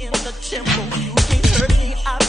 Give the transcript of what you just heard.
in the temple. You can't hurt me. I